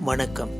வணக்கம்.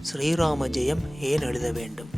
ஸ்ரீராம ஜெயம் ஏன் எழுத வேண்டும்?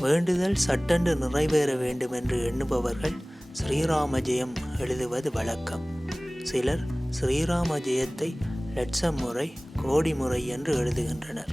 வேண்டுதல் சட்டென்று நிறைவேற வேண்டும் என்று எண்ணுபவர்கள் ஸ்ரீராம ஜெயம் எழுதுவது வழக்கம். சிலர் ஸ்ரீராம ஜெயத்தை லட்சம் முறை கோடி முறை என்று எழுதுகின்றனர்.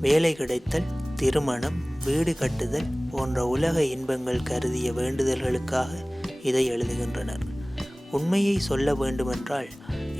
வேலை கிடைத்தல் திருமணம் வீடு கட்டுதல் போன்ற உலக இன்பங்கள் கருதிய வேண்டுதல்களுக்காக இதை எழுதுகின்றனர். உண்மையை சொல்ல வேண்டுமென்றால்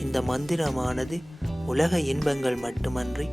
இந்த மந்திரமானது உலக இன்பங்கள் மட்டுமன்றி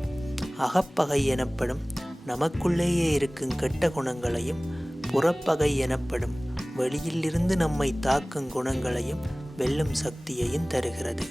அகப்பகை எனப்படும் நமக்குள்ளேயே இருக்கும் கெட்ட குணங்களையும் புறப்பகை எனப்படும் வெளியிலிருந்து நம்மை தாக்கும் குணங்களையும் வெல்லும் சக்தியையும் தருகிறது.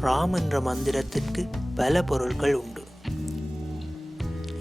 ராம் என்ற மந்திரத்திற்கு பல பொருட்கள் உண்டு.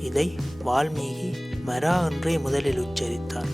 இதை வால்மீகி மரா என்றே முதலில் உச்சரித்தார்.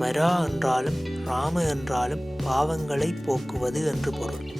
மரா என்றாலும் ராம என்றாலும் பாவங்களை போக்குவது என்று பொருள்.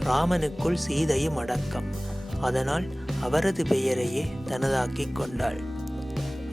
ராமனுக்குள் சீதையும் அடக்கம். அதனால் அவரது பெயரையே தனதாக்கிக் கொண்டாள்.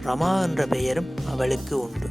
ரமா என்ற பெயரும் அவளுக்கு உண்டு.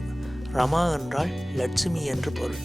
ரமா என்றால் லட்சுமி என்று பொருள்.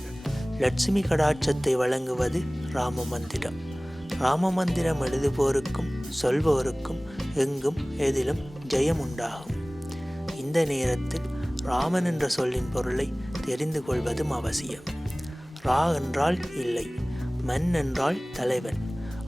லட்சுமி கடாட்சத்தை வழங்குவது ராம மந்திரம். ராம மந்திரம் எழுதுபோருக்கும் சொல்பவருக்கும் எங்கும் எதிலும் ஜெயம் உண்டாகும். இந்த நேரத்தில் ராமன் என்ற சொல்லின் பொருளை தெரிந்து கொள்வதும் அவசியம். ரா என்றால் இல்லை மன் என்றால் தலைவன்.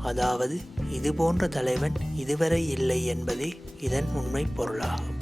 அதாவது இது போன்ற தலைவன் இதுவரை இல்லை என்பதே இதன் உண்மை பொருளாகும்.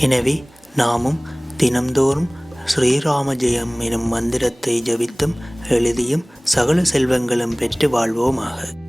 எனவே நாமும் தினம்தோறும் ஸ்ரீராம ஜெயம் எனும் மந்திரத்தை ஜபித்தும் எழுதியும் சகல செல்வங்களும் பெற்று வாழ்வோமாக.